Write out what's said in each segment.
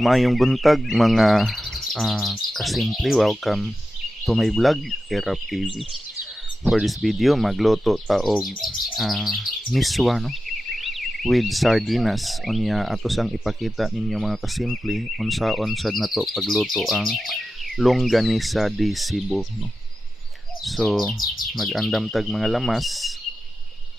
Mayong buntag mga ah, kasimple, welcome to my vlog, Erap TV. For this video, magluto ta og ah, miswa no with sardinas unya ato sang ipakita ninyo mga kasimple unsaon sad nato pagluto ang longganisa di Cebu no. So mag-andam tag mga lamas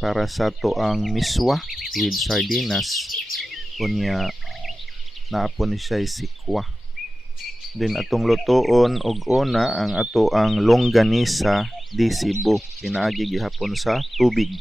para sa to ang miswa with sardinas unya naapon ni siya sikwa. Then atong lutoon og una ang ato ang longganisa di Cebu pinaagi gihapon sa tubig.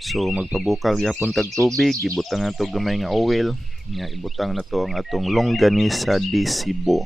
So magpabukal gihapon tag tubig, ibutang nato gamay nga oil, nya ibutang nato ang atong longganisa di Cebu.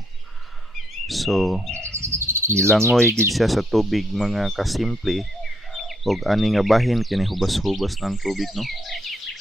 So nilangoy gid siya sa tubig mga kasimple og ani nga bahin kini hubas-hubas ng tubig no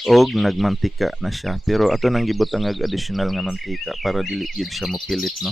og nagmantika na siya. Pero ato nang gibutang ag additional nga mantika para dili gid siya mopilit no?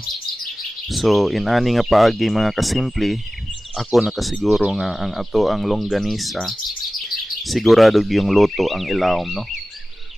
So inani nga paagi mga kasimple ako nakasiguro nga ang ato ang longganisa sigurado yung luto ang ilawom no?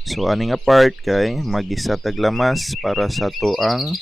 So ani nga part kay magisa tag lamas para sa to ang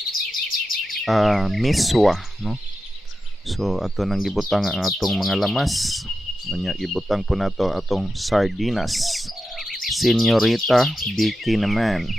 ah, miswa no? So ato nang gibutang ang atong mga lamas. Unya ibutang po nato atong sardinas Senyorita Vicky naman.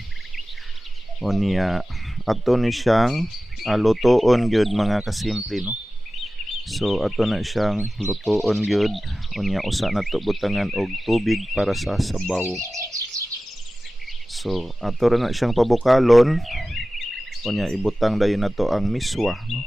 O niya, ato ni siyang ah, lutoon gyud mga kasimple no. So ato na siyang lutoon gyud unya usa na to butangan og tubig para sa sabaw. So ato ra na siyang pabukalon unya ibutang dayon nato ang miswa no.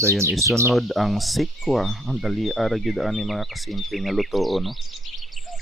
Dayon isunod ang sikwa. Ang dali ara gyud ani mga kasimple nga lutoon no.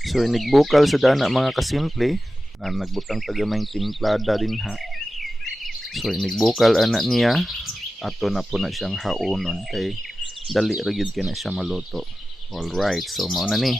So inigbukal sa dana mga kasimple na nagbutang tagamay timplada din ha. So inigbukal ana niya ato na po na siyang haunon kay dali ra gyud kay na siya maluto. All right. So mao na ni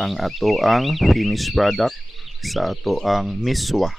ang ato ang finished product sa ato ang miswa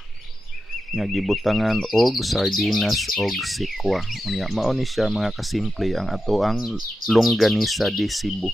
nga gibutangan og sardinas og sikwa. Unya mao ni siya mga kasimple ang ato ang longganisa di Cebu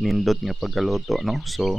nindot nga pagkaluto no? So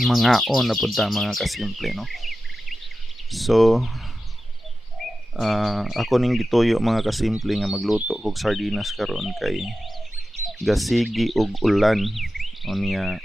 mga on na punta mga kasimple no? So ah, ako ning gituyo mga kasimple nga magluto kog sardinas karon kay gasigi og ulan. O niya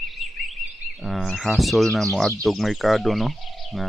ah, hasol na mo adtog merkado no? Nga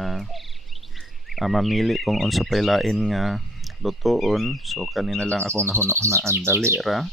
ah, mamili kung unsa pay lain nga lutoon. So kanina lang akong nahuno-hunaan dali ra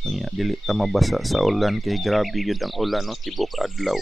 Unya, dili ta mabasa sa ulan kay grabe gyud ang ulan no tibok adlaw.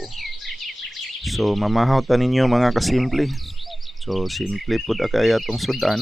So mamahaw ta ninyo mga kasimple. So simple pud kaya atong sudan.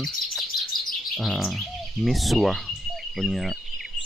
Ah, miswa. Unya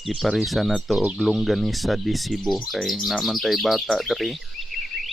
giparisa na to og longganisa di Cebu kay naman tay bata diri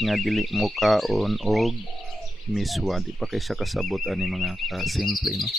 nga dili mo kaon og miswa di pa kay siya kasabot ani mga kasimple no.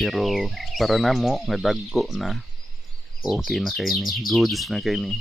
Pero para namo nga dagko na okay na kay ni. Goods na kay ni.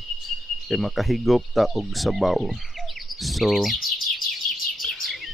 Kay makahigop ta og sabaw. So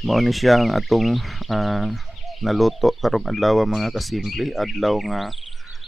mao ni siya ang atong ah, naluto karong adlaw mga kasimple. Adlaw nga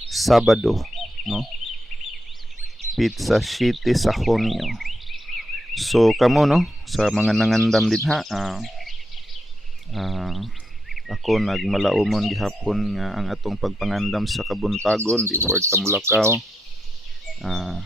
Sabado no? Pizza city sa Honyo so kamo no? Sa mga nangandam din ha ah, ah, ako nagmalaumon gihapon nga ang atong pagpangandam sa kabuntagon before ta ah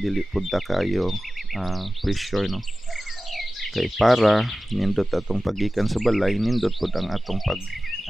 dili pud ta kayo ah pressure no? Kay para nindot atong pagikan sa balay nindot pud ang atong pag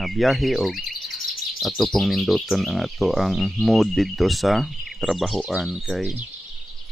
ah, biyahe og ato pong nindoton ang ato ang mood didto sa trabahoan kay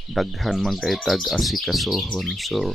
daghan man kay tag asikasuhon so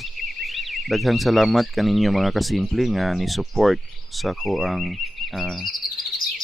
daghang salamat kaninyo mga kasimple nga ni support sa ko ang ah,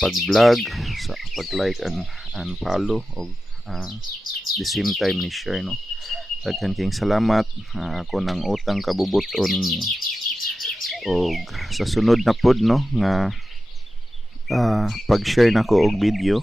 pag-vlog sa pag-like and, and follow og ah, the same time ni share no? Daghan king salamat Ah, ako nang utang kabubuto ninyo. Og sa sunod na pod no? Nga ah, pag-share nako og video.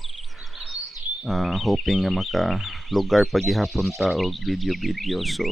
Ah, hoping nga maka lugar pagihapon ta og video video so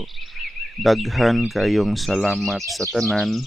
daghan kayong salamat sa tanan.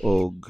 Og